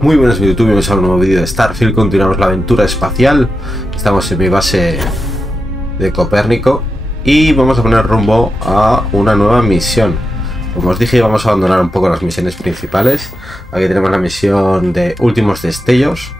Muy buenas YouTube, bienvenidos a un nuevo vídeo de Starfield, continuamos la aventura espacial. Estamos en mi base de Copérnico. Y vamos a poner rumbo a una nueva misión. Como os dije, vamos a abandonar un poco las misiones principales. Aquí tenemos la misión de Últimos Destellos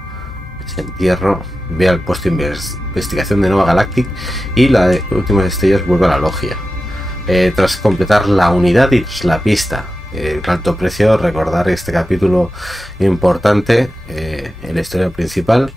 Entierro, ve al puesto de investigación de Nova Galactic Y la de Últimos Destellos vuelve a la logia. Eh, Tras completar la unidad y la pista eh, alto precio, recordar este capítulo importante eh, en la historia principal.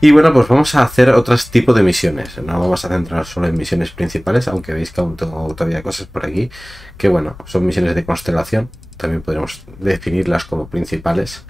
Y bueno, pues vamos a hacer otros tipos de misiones. No vamos a centrarnos solo en misiones principales, aunque veis que aún tengo todavía cosas por aquí, que bueno, son misiones de constelación. También podemos definirlas como principales.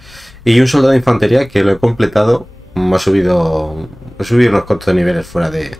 Y un soldado de infantería que lo he completado, me ha subido, he subido unos cuantos niveles fuera de,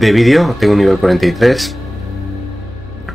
de vídeo. Tengo un nivel 43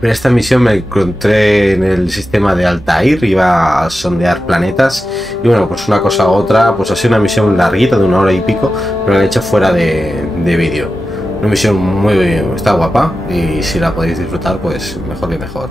en esta misión me encontré en el sistema de Altair, iba a sondear planetas y bueno, pues una cosa u otra, pues ha sido una misión larguita de una hora y pico, pero la he hecho fuera de, vídeo. Una misión muy, está guapa y si la podéis disfrutar, pues mejor que mejor.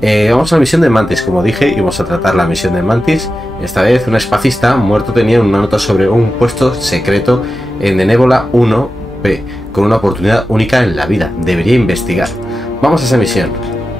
Eh, vamos a la misión de Mantis, como dije, y vamos a tratar la misión de Mantis. Esta vez un espacista muerto tenía una nota sobre un puesto secreto en Nebula 1P, con una oportunidad única en la vida. Debería investigar. Vamos a esa misión.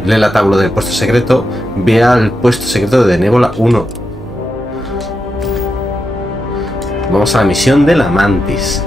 Lee la tabla del puesto secreto. Vea el puesto secreto de Nébola 1. Vamos a la misión de la Mantis.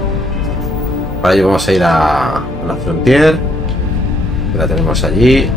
Para ello vamos a ir a la Frontier. La tenemos allí.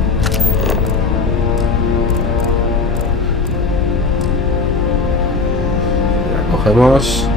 La cogemos.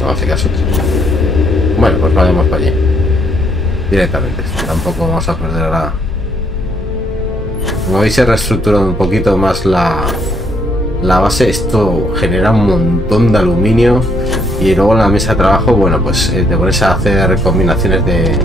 No hace caso. Bueno, pues vamos para allí directamente. Tampoco vamos a perder ahora. Como veis, se reestructurado un poquito más la, la base. Esto genera un montón de aluminio. Y luego la mesa de trabajo, bueno, pues eh, te pones a hacer combinaciones de,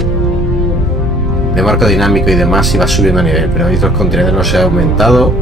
de marco dinámico y demás y vas subiendo a nivel. Pero veis, los contenedores no se ha aumentado.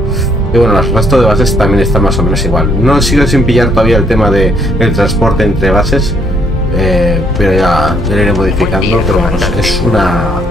Y bueno, el resto de bases también están más o menos igual. No sigo sin pillar todavía el tema del el transporte entre bases eh, pero ya lo iré modificando, pero vamos, es una...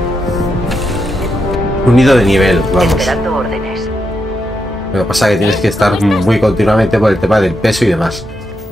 Un nido de nivel, vamos. Lo que pasa es que tienes que estar muy continuamente por el tema del peso y demás.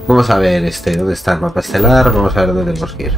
Vamos a ver este, dónde está el mapa estelar, vamos a ver dónde tenemos que ir.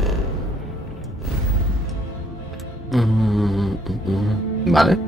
Mm, vale.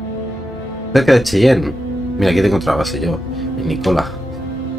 Cerca de Cheyenne. Mira, aquí tengo otra base yo. Nicola.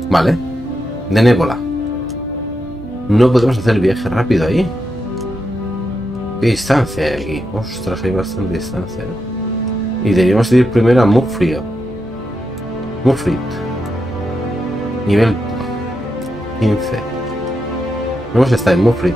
Vale. De Nébola. No podemos hacer el viaje rápido ahí. ¿Qué distancia hay aquí? Ostras, hay bastante distancia. Y deberíamos ir primero a Mufrio. Mufrit. Nivel 15. Vamos a estar en Mufrit.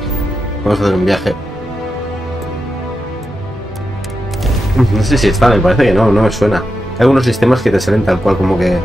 Vamos a hacer un viaje. No sé si está, me parece que no, no me suena. Hay algunos sistemas que te salen tal cual como que...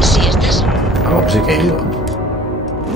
Si estás... Pues sí que he ido.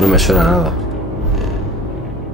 No me suena nada.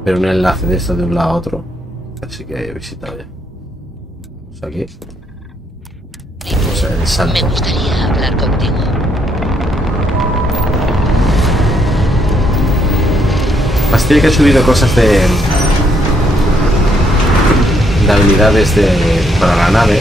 Pero un enlace de esto de un lado a otro. Así que he visitado ya. Vamos aquí. Vamos a ver el salto. Me gustaría hablar contigo. Más que he subido cosas de... de habilidades de, para la nave.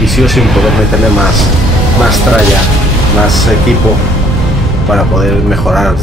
Y sigo sin poder meterle más, más tralla, más equipo para poder mejorar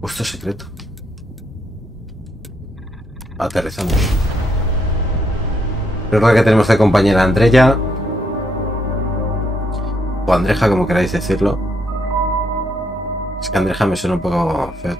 Puesto secreto. Aterrizamos. Creo que tenemos de compañera Andrea. O Andreja, como queráis decirlo. Que Andreja me suena un poco feo.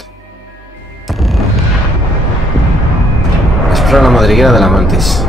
Explora la madriguera de la mantis.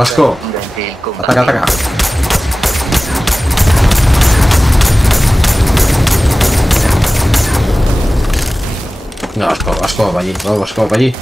Vasco, ataca, ataca. No, Vasco, Vasco, va allí, no, Vasco, va allí.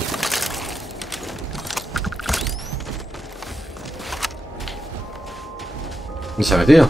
¿Y se ha metido?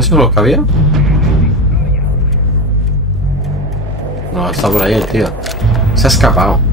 Esos los que había? No, está por ahí el tío. Se ha escapado.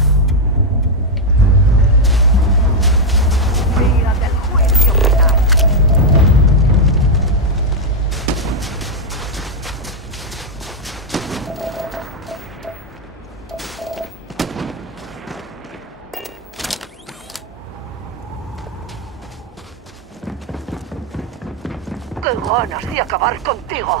¡Qué ganas de acabar contigo!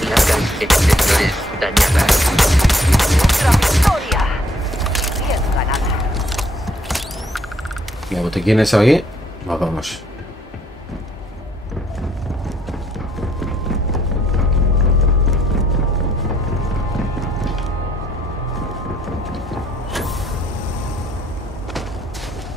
Placas exteriores dañadas. ¡Otra victoria! Bien ganada. Mira, botiquines aquí. Nos vamos.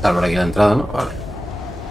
Está por aquí la entrada, ¿no? Vale.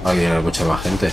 Aquí viene mucha más gente.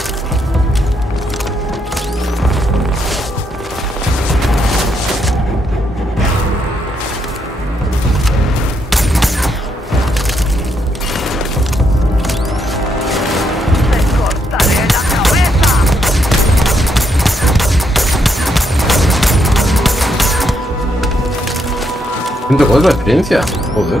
104 de experiencia. Joder.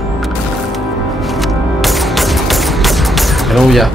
Que no huya.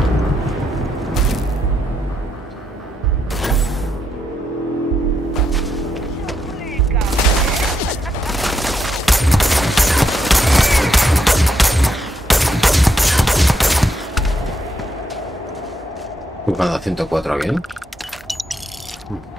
Buscando a 104 bien.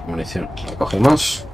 Munición. La cogemos.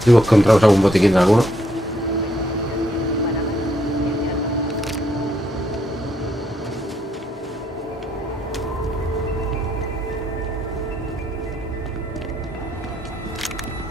Si vos encontramos algún botiquín de alguno.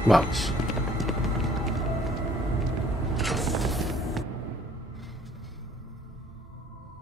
Vamos.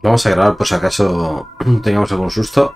Vamos a grabar por si acaso tengamos algún susto.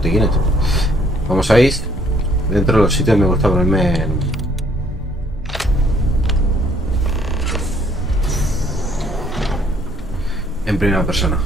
Botiquines. Como sabéis, dentro de los sitios me gusta ponerme en... en primera persona.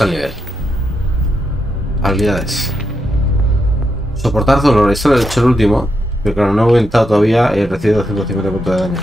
Al nivel. Habilidades. Soportar dolor. Esto lo he hecho el último. Pero claro, no he aumentado todavía. He recibido 150 puntos de daño.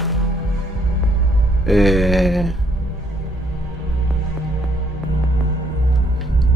Eh...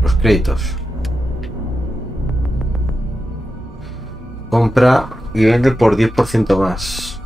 Los Créditos. Compra y vende por 10% más.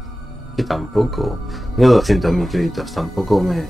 Que tampoco. Tengo 200.000 créditos, tampoco me.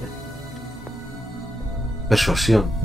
Persuasión.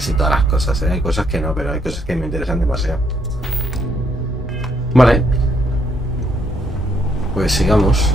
Casi todas las cosas, ¿eh? Hay cosas que no, pero hay cosas que me interesan demasiado. Vale. Pues sigamos.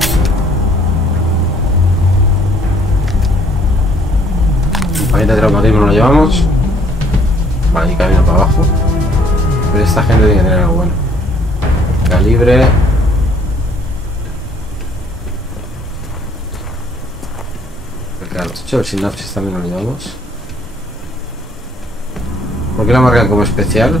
Especial?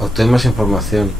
Obtén más información.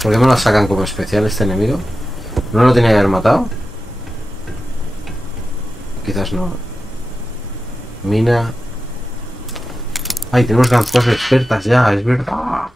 ¿Por qué me la sacan como especial este enemigo? ¿No lo tenía que haber matado? Quizás no. Mina. Ay, tenemos ganzúas expertas ya, es verdad.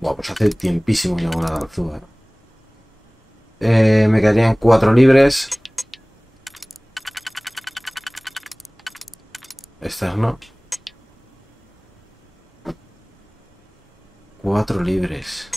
Buah, pues hace tiempísimo que una ganzúa. Eh, me quedarían cuatro libres. Estas no. Cuatro libres.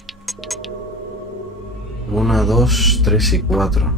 Una, dos, tres y cuatro.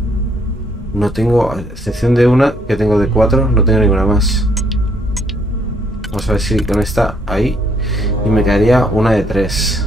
No tengo, a excepción de una que tengo de cuatro, no tengo ninguna más. Vamos a ver si con esta ahí. Y me quedaría una de tres.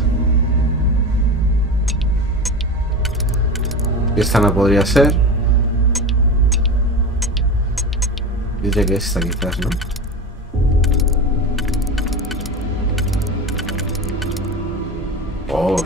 Esta no podría ser. Diría que esta quizás, ¿no? Oh.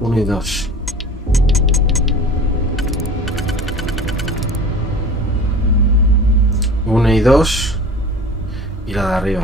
Uno y dos. Una y dos. Y la de arriba.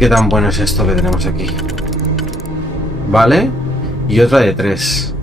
Qué tan bueno es esto que tenemos aquí. Vale. Y otra de tres.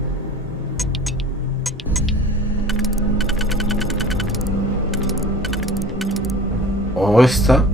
O esta.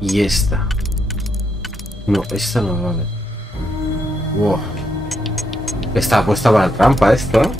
Y esta. No, esta no vale. Wow. Está puesta para trampa esto, ¿eh?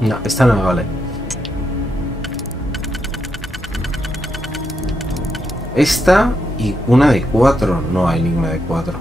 No, esta no vale. Esta y una de cuatro. No hay ninguna de cuatro.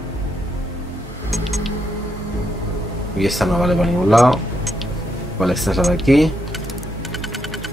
Y esta no vale para ningún lado. Vale, esta es la de aquí.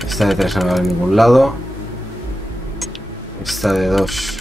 Esta de tres no vale en ningún lado. Esta de dos.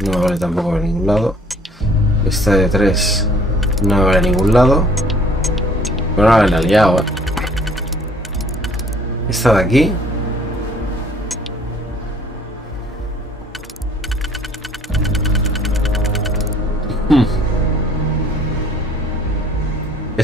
No vale tampoco para ningún lado. Esta de tres no vale a ningún lado. Pero no me he liado, eh. Esta de aquí.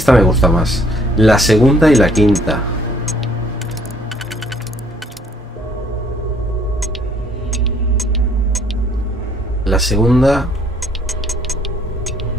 Esta me gusta más. La segunda y la quinta. La segunda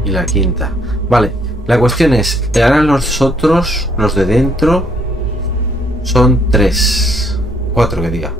y la quinta. Vale, la cuestión es, ahora los otros, los de dentro, son tres. Cuatro que diga.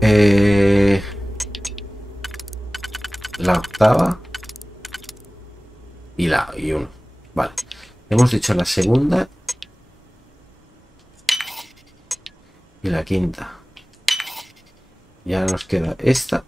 Eh, la octava Y la y uno. Vale. Hemos dicho la segunda. Y la quinta. Ya nos queda esta.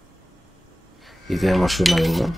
Y tenemos una uno.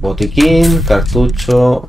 Botiquín, cartucho,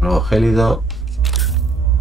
nuevo gélido.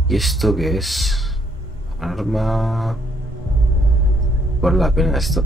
¿Y esto qué es? Arma. Vale la pena esto.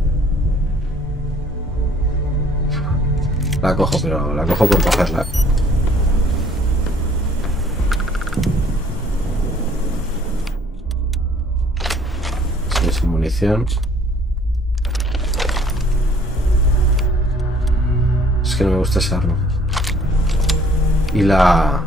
La cojo, pero la cojo por cogerla. Si es munición. Es que no me gusta esa arma. Y la...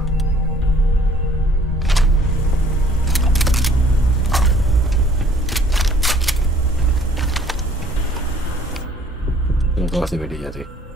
Tengo todas de verilla, tío.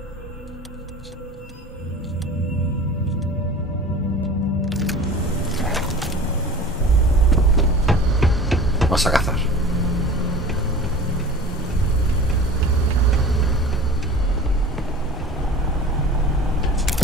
Vamos a cazar.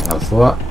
Ganzúa.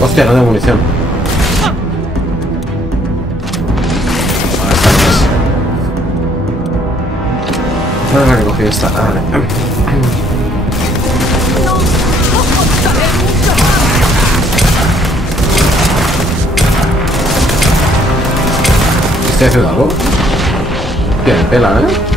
Hostia, no tengo munición. No la que cogí esta. Ah, vale. ¿Estoy haciendo algo? Tiene pela, ¿eh?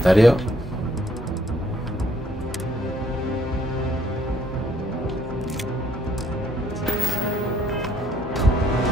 Inventario.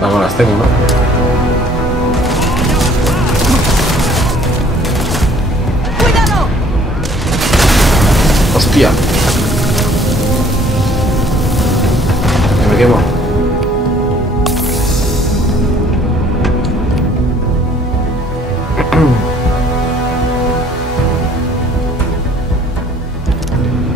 Vamos, las tengo, ¿no?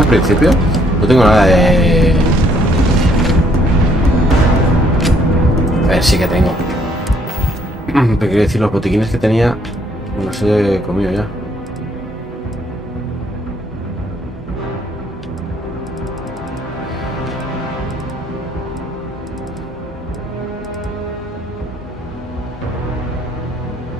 Al principio. No tengo nada de... A ver, sí que tengo. Pero quiero decir, los botiquines que tenía... No los he comido ya.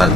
¡Me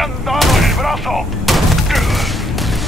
han dado el brazo!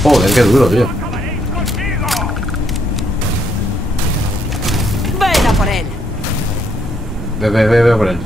Joder, qué duro, tío. Ven a por él. Ve, ve, ve, ve por él.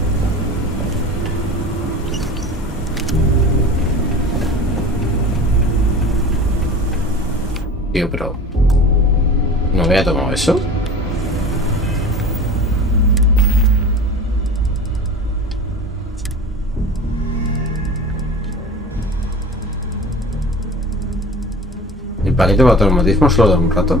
¿El paquete de automatismo solo da un rato?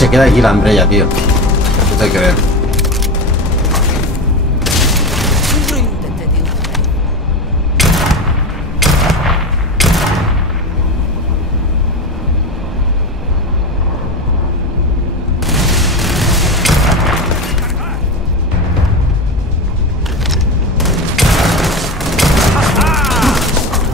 se queda aquí la Andrea, tío. No te creer.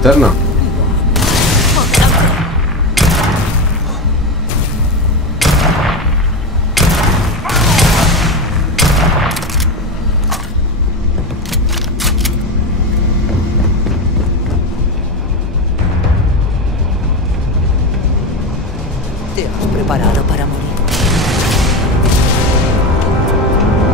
eterna.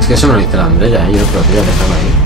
Es que eso me lo dice la Andrea, ¿eh? yo creo que ya dejaba ahí.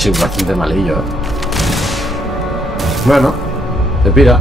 Soy bastante malillo, ¿eh? Bueno, te pira.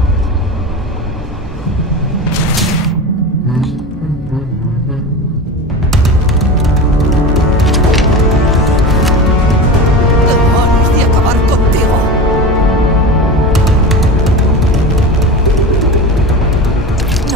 Demonios de acabar contigo.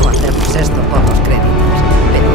No hacemos esto por los créditos, pero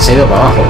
se ha ido para abajo.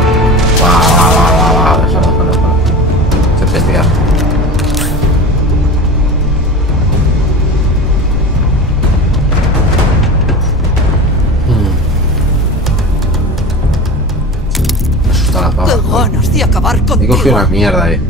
He cogido una mierda ahí.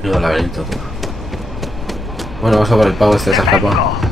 Menudo laberinto, tú. Bueno, vamos a por el pavo este, se ha escapado.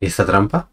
Esta trampa?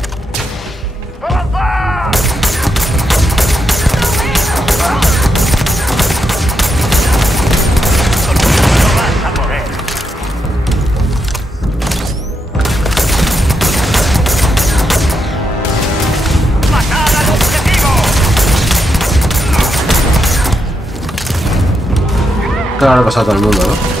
Claro, lo ha pasado a todo el mundo, ¿no?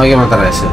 Hay que matar a ese.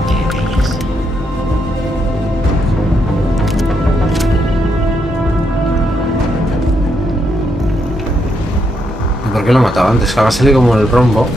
¿Y por qué lo mataba antes? Que va a salir como el rombo.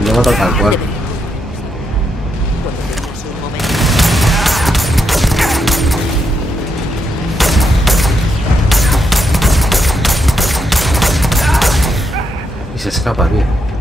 Y lo mata tal cual. Y se escapa, tío.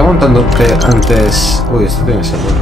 Qué aguantando que antes... Uy, esto tiene que ser bueno.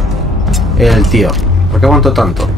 El tío. ¿Por qué aguantó tanto?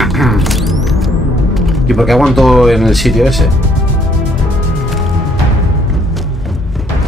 ¿Y por qué aguantó en el sitio ese?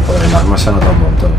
Joder, el arma se ha notado un montón. eh.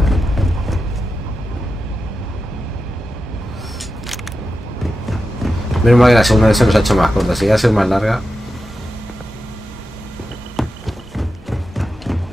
Menos mal que la segunda vez se nos ha hecho más corta. Si iba a ser más larga.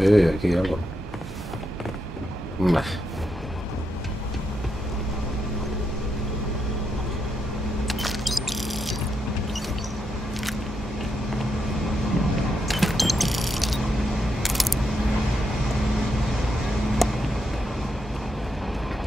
uy, aquí hay algo. Vale.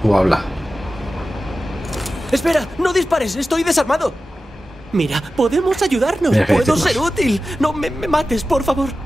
Tú habla. Espera, no dispares, estoy desarmado. Mira, podemos ayudarnos. Mira Puedo ser útil. No me, me mates, por favor.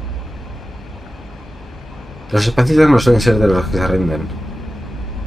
Los espacios no suelen ser de los que se rinden.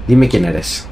Dime quién eres.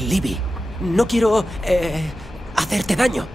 Libby, no quiero eh, hacerte daño.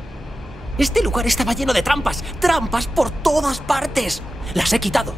Este lugar estaba lleno de trampas, trampas por todas partes. Las he quitado.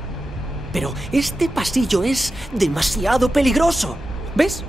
Pero este pasillo es demasiado peligroso. ¿Ves?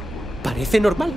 Parece normal.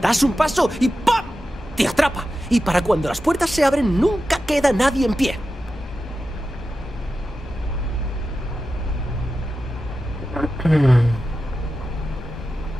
Das un paso y ¡pam! Te atrapa. Y para cuando las puertas se abren nunca queda nadie en pie.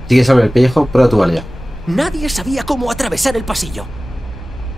Sigue sobre el pellejo, prueba tu valía. Nadie sabía cómo atravesar el pasillo.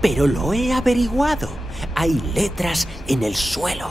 Pero lo he averiguado. Hay letras en el suelo.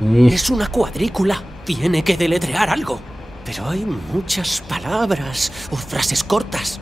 Mm, Es una cuadrícula. Tiene que deletrear algo. Pero hay muchas palabras o frases cortas.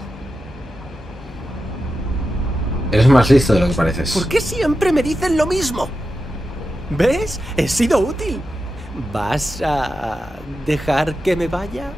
Eres más listo de lo que pareces. ¿Por qué siempre me dicen lo mismo? ¿Ves? He sido útil. ¿Vas a dejar que me vaya?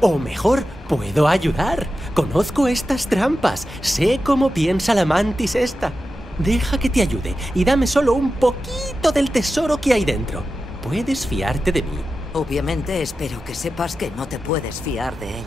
O mejor, puedo ayudar. Conozco estas trampas. Sé cómo piensa la mantis esta. Deja que te ayude y dame solo un poquito del tesoro que hay dentro. Puedes fiarte de mí. Obviamente espero que sepas que no te puedes fiar de él.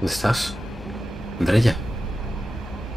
¿Dónde estás? Andrea.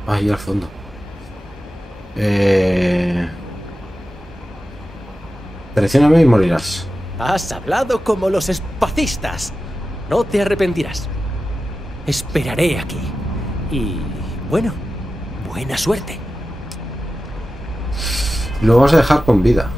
Ahí al fondo. Eh... Traicióname y morirás. Has hablado como los espacistas. No te arrepentirás. Esperaré aquí. Y bueno, buena suerte. Lo vamos a dejar con vida.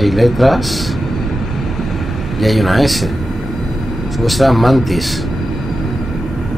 Hay letras y hay una S. Será mantis.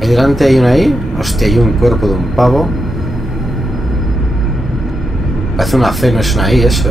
Ahí delante hay una ahí. Hostia, hay un cuerpo de un pavo. Parece una C, no es una I eso.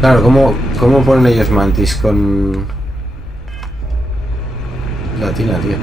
Claro, ¿cómo, cómo ponen ellos mantis con... Latina, tío.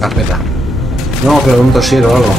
Carpeta. No, pero un tosier o algo.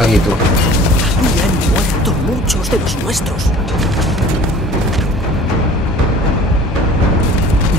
Aquí tú. Y han muerto muchos de los nuestros.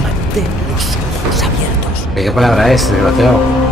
Mantén los ojos abiertos. ¿Qué palabra es, desgraciado?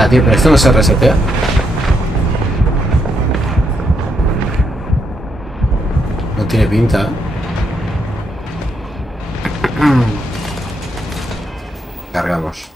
La tío, pero esto no se resetea. No tiene pinta. Cargamos.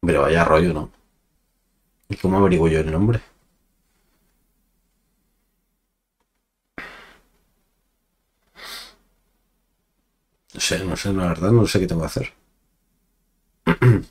Pero vaya rollo, ¿no? ¿Y cómo averiguo yo el nombre? No sé, la verdad, no sé qué tengo que hacer.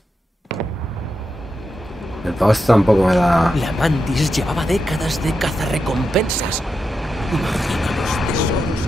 El pavo este tampoco me da... La mantis llevaba décadas de cazarrecompensas. Imagina los tesoros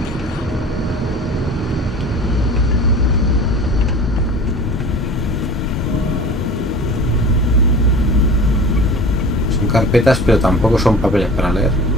que. Son carpetas, pero tampoco son papeles para leer.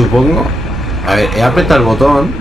Supongo. A ver, eh, he apretado el botón.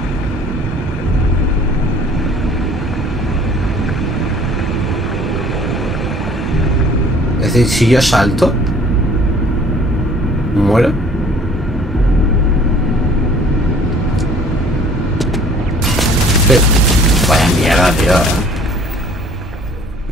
Es decir, si yo salto, muero. Vaya mierda, tío.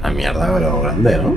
Una mierda, pero grande, ¿no?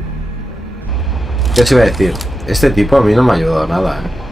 ¿Qué os iba a decir? Este tipo a mí no me ha ayudado nada, ¿eh?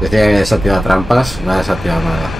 Decía que desactiva trampas, no ha desactivado nada.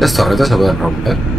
Las torretas se pueden romper.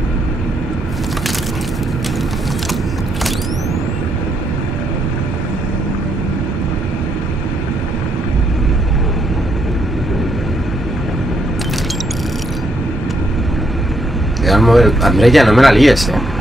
André, ya no me la líes, eh.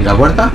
¿Y la puerta?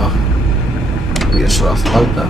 Ah. Y eso hace falta.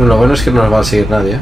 Lo bueno es que no nos va a seguir nadie.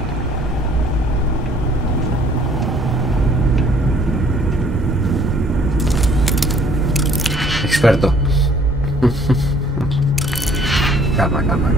Experto. calma, calma.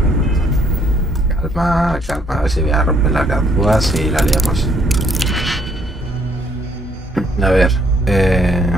Calma, calma. A ver si voy a romper las ganzúas y la liamos. A ver. Eh,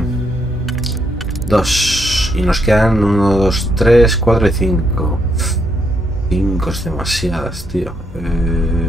dos. Y nos quedan uno, dos, tres, cuatro y cinco. Cinco es demasiadas, tío. Eh,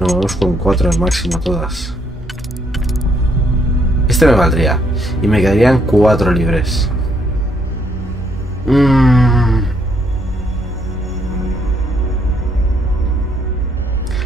no, vamos con cuatro al máximo todas. Este me valdría. Y me quedarían cuatro libres. Mm.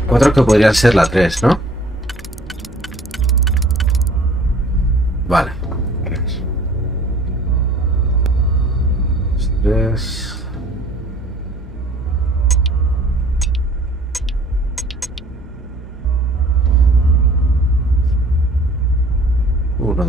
Cuatro que podrían ser la tres, ¿no?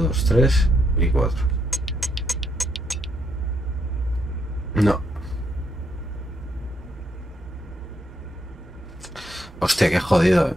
2, 3 y 4. No. Hostia, qué jodido. Eh.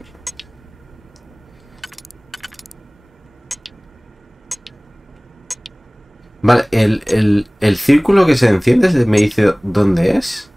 Vale, el, el, el, círculo que se enciende me dice dónde es.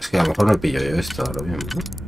Es que a lo mejor no pillo yo esto ahora mismo, ¿no?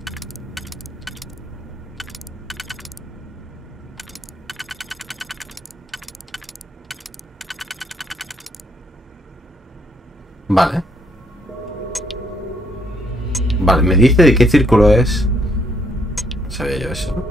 Vale. Vale, me dice de qué círculo es. Sabía yo eso.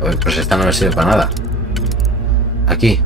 A ver, pues esta no me sirve para nada. Aquí.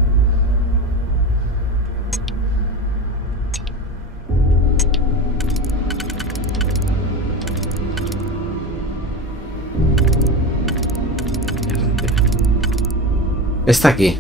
Está aquí.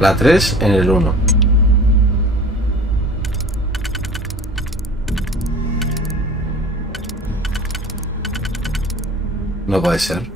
La 3 en el 1. No puede ser.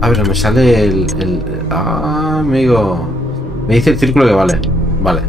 A ver, me sale el... Ah, amigo. Me dice el círculo que vale. Vale.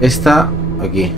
Esta aquí.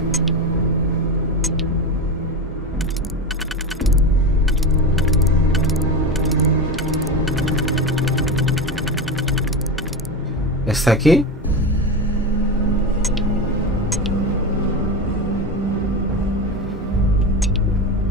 Esta aquí.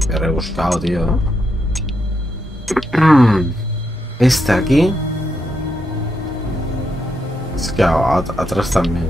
Me he rebuscado, tío. Esta aquí. Es que at- atrás también.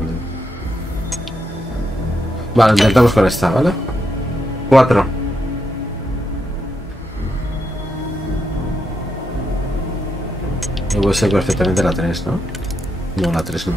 Vale, intentamos con esta, ¿vale? Cuatro. Y puede ser perfectamente la 3, ¿no? No, la 3 no.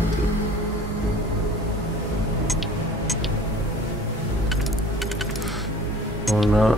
Una.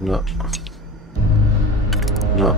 No. No.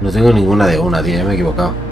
No tengo ninguna de una, tío, ya me he equivocado.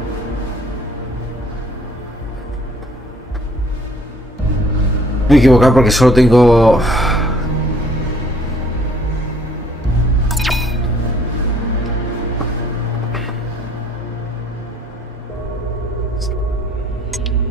Me he equivocado porque solo tengo...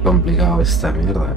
Complicado esta mierda.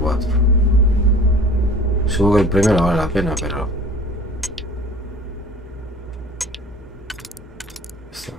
Cuatro. Supongo que el primero vale la pena, pero... Esta.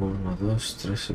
Uno, dos,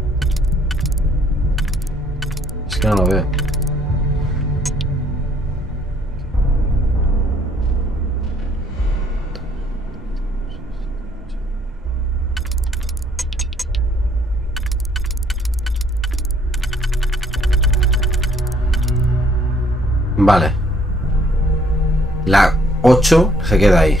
8 se queda ahí.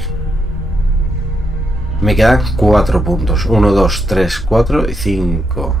Me quedan 4 puntos. 1, 2, 3, 4 y 5.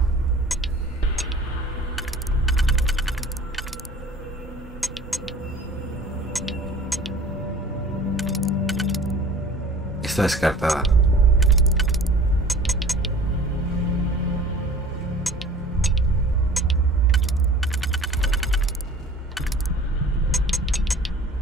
Está descartada.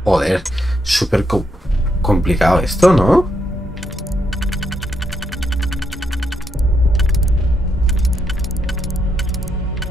Joder, súper co- complicado esto, ¿no?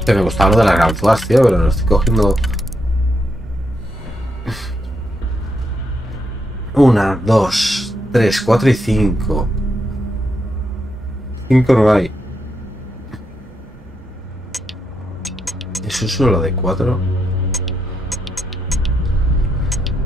Que me gustaba lo de las ganzúas, tío, pero lo estoy cogiendo. Una, dos, tres, cuatro y cinco. Cinco no hay. Eso es solo de cuatro.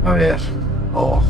A ver. Oh.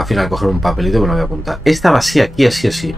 Al final coger un papelito que lo voy a apuntar. Esta va así, aquí, así, así.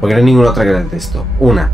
Porque no hay ninguna otra que la esto. Una.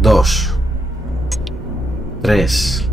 Dos. Tres.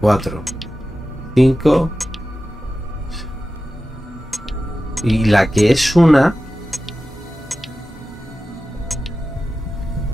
Cuatro. Cinco. Y la que es una.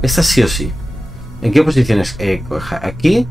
Esta sí o sí. ¿En qué posiciones? Eh, aquí.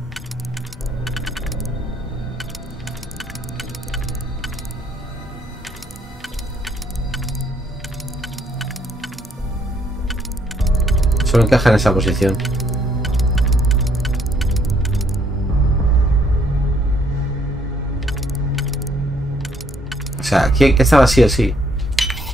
Solo encaja en esa posición. O sea, aquí estaba así, así.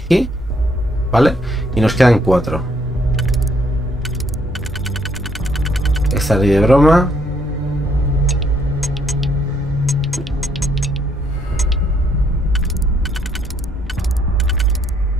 Aquí. ¿Vale? Y nos quedan cuatro. Esta ni de broma.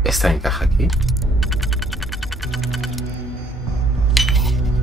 Esta encaja aquí.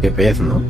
Qué pez, ¿no?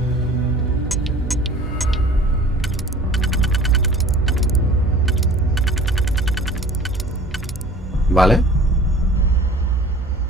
Vale.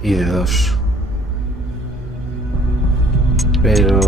Y de dos. Pero...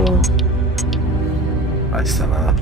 Ahí está, nada.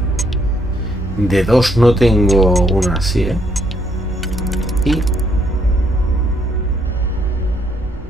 De dos no tengo una así, ¿eh? Y...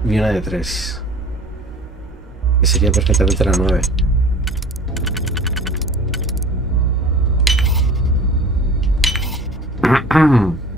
Y una de tres. Que sería perfectamente la nueve.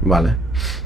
Vale.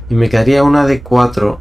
Y me quedaría una de cuatro.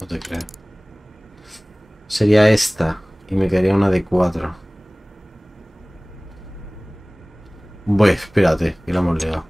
No te creo. Sería esta. Y me quedaría una de cuatro. Voy, espérate, que la hemos liado.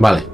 Vale.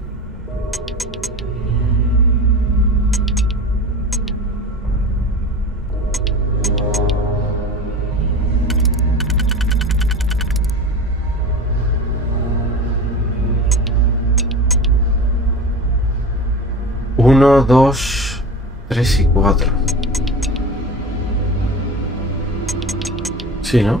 Sí, ¿no?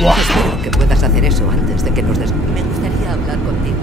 Espero que puedas hacer eso antes de que nos des... Me gustaría hablar contigo,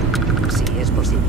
si es posible.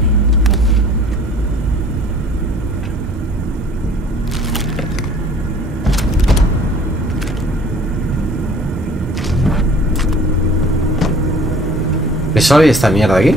¿Qué soy esta mierda aquí?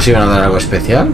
Nos iban a dar algo especial?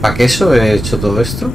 ¿Para qué eso he hecho todo esto?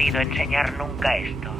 Podido enseñar nunca esto.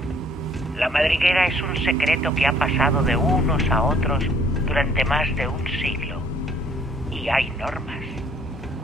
La madriguera es un secreto que ha pasado de unos a otros durante más de un siglo. Y hay normas.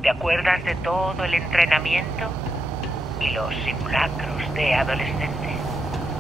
¿Te acuerdas de todo el entrenamiento? Y los simulacros de adolescente.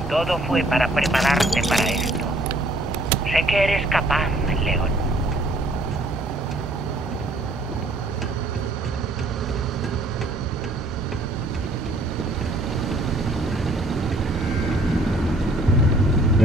Todo fue para prepararte para esto. Sé que eres capaz, León.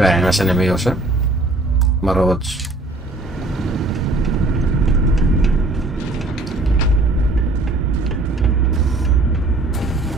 Bueno, más enemigos, ¿eh? Más robots.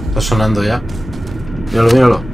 Está sonando ya. Míralo, míralo.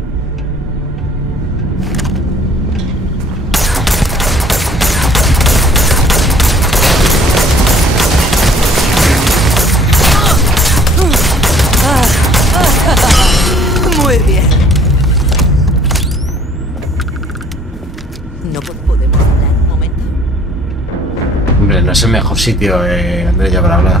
Sitio, eh, Andrés, ya para hablar.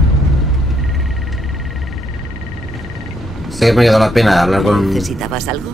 Sé que me ha dado la pena hablar con, ¿Necesitabas algo?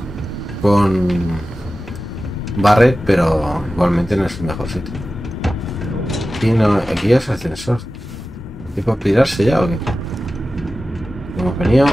con Barret, pero igualmente no es el mejor sitio. Aquí, no, aquí es ascensor. ¿Tipo pirarse ya o qué? Hemos venido.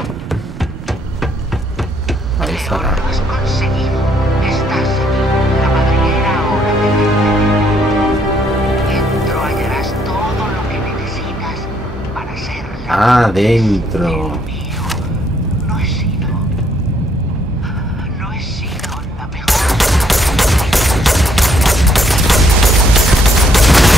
La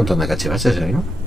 Está tiene un montón de cachivaches ahí, ¿no? Oh.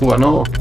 我呢？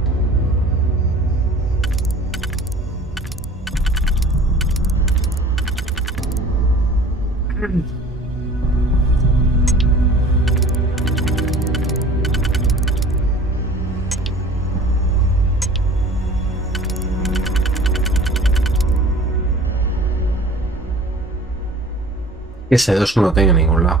S2 no lo tengo en ningún lado.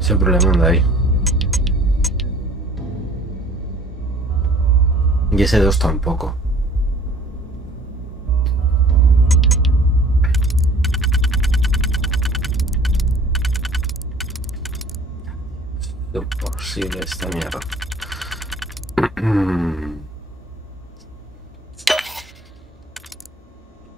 Ese problema anda ahí. Y S2 tampoco.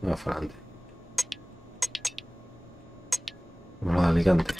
No, Ferrante. Vamos a Alicante.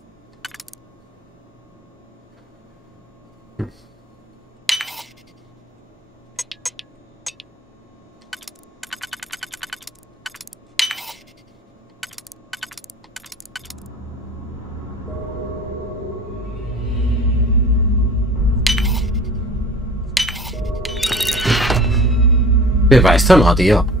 Pepa, esto no, tío.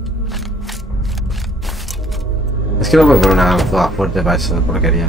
Que no puedo poner una toda fuerte para esa porquería.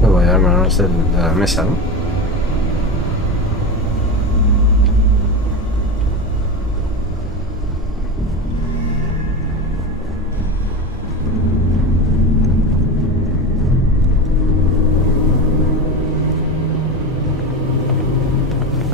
Se voy a de, de la mesa, ¿no?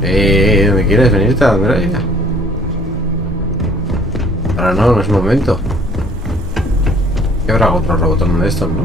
Eh, Ahora no, no es momento. ¿Qué habrá otro robotón de estos, no?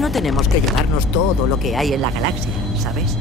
No tenemos que llevarnos todo lo que hay en la galaxia, ¿sabes?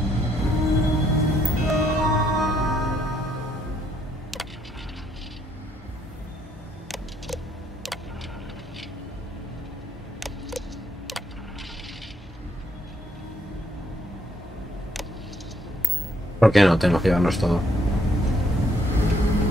¿Por qué no? Tenemos que llevarnos todo.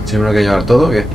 ¿Siempre hay que llevar todo o qué?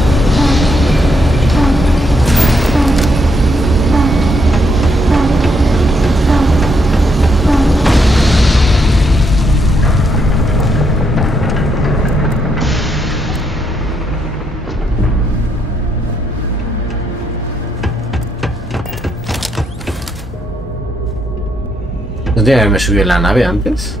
¿No tenía que me subió en la nave antes?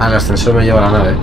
Ah, el ascensor me lleva la nave.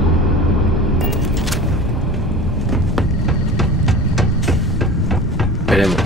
Veremos.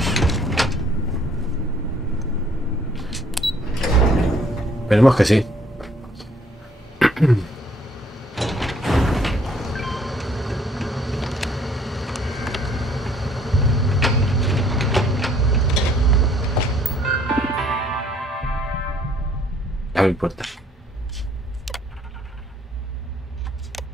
Esperemos que sí.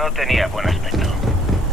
No tenía buen aspecto.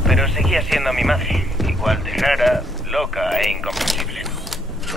Pero seguía siendo mi madre. Igual de rara, loca e incomprensible.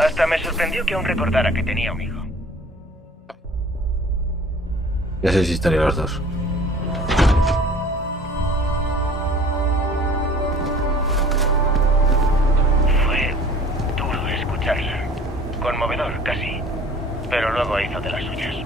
Hasta me sorprendió que aún recordara que tenía un hijo. Ya sé si historia los dos. Fue duro escucharla. Conmovedor, casi. Pero luego hizo de las suyas.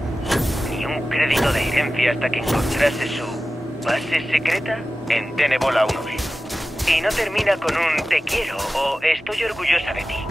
Ni un crédito de herencia hasta que encontrase su base secreta en Tenebola 1B. Y no termina con un te quiero o estoy orgullosa de ti.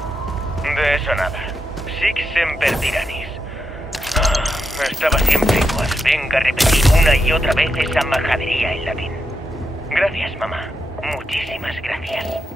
De eso nada. Six semper tyrannis. Ah, estaba siempre igual. Venga a repetir una y otra vez esa majadería en latín. Gracias, mamá. Muchísimas gracias.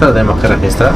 Esto lo tenemos que registrar.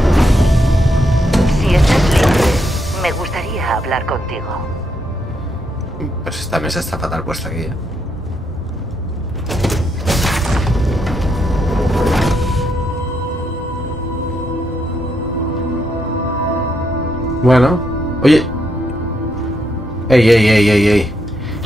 Si estás libre, me gustaría hablar contigo. Pues esta mesa está fatal puesta aquí. ¿eh? Bueno, oye. Ey, ey, ey, ey, ey.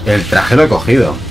El traje lo he cogido.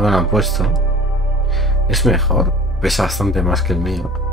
No lo han puesto. Es mejor. Pesa bastante más que el mío.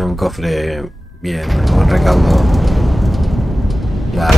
Un cofre bien, con recaudo las...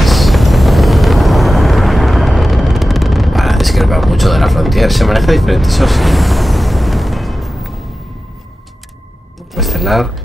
Para discrepar mucho de la frontera. Se maneja diferente, eso sí. Estelar.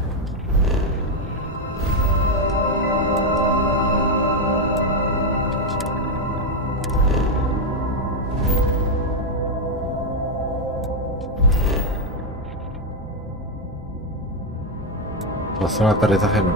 Zona de aterrizaje no.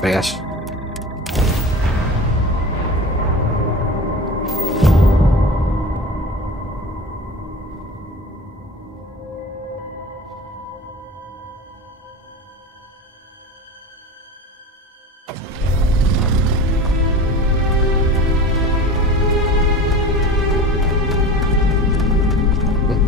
Pegas.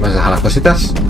¿Vas a dejar las cositas?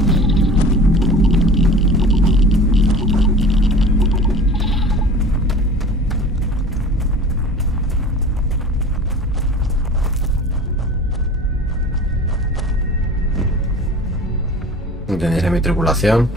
Tripulación.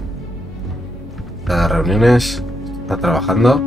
Cada reuniones. Está trabajando.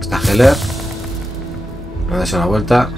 Está Heller. Me das una vuelta.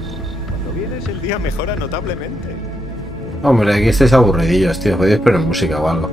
Cuando vienes el día mejora notablemente. Hombre, aquí estáis aburridillos, tío. Podéis poner música o algo.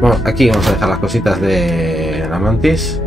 Bueno, aquí vamos a dejar las cositas de la mantis.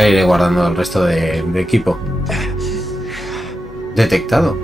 Ya iré guardando el resto de, de equipo. Detectado.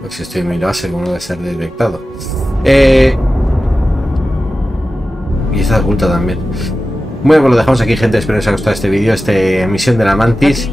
Pues si estoy en mi base, ¿cómo debe ser detectado? Eh... Y está oculta también. Bueno, pues lo dejamos aquí, gente. Espero que os haya gustado este vídeo, esta misión de la Mantis.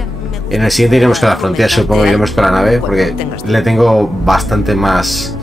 En el siguiente iremos con la frontera, supongo, iremos con la nave, porque le tengo bastante más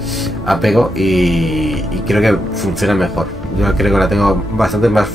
apego y, y creo que funciona mejor. Yo creo que la tengo bastante más...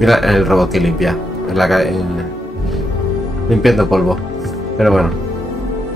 Mira el robot que limpia. Limpiando polvo. Pero bueno.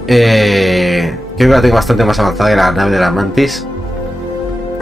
Eh, creo que la tengo bastante más avanzada que la nave de la Mantis.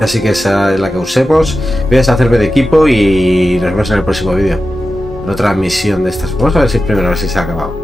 Así que esa es la que usemos. Voy a deshacerme de equipo y nos vemos en el próximo vídeo. Otra misión de estas. Vamos a ver si primero a ver si se ha acabado.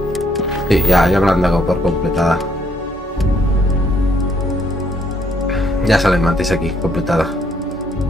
Sí, ya, ya me la han dado por completada. Ya sale Mantis aquí, completada.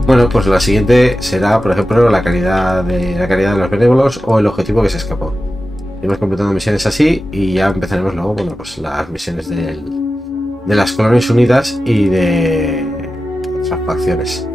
Bueno, pues la siguiente será, por ejemplo, la calidad de la calidad de los benévolos o el objetivo que se escapó. Iremos completando misiones así y ya empezaremos luego, bueno, pues las misiones de las colonias unidas y de otras facciones.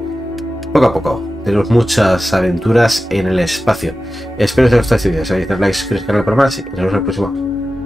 Poco a poco, tenemos muchas aventuras en el espacio. Espero que os haya gustado este vídeo. Si queréis dar like, suscribiros al canal para más y nos vemos en el próximo.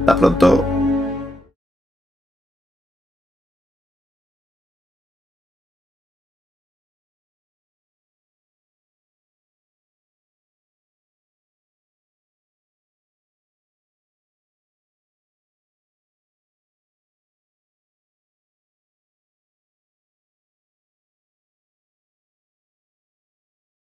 Hasta pronto.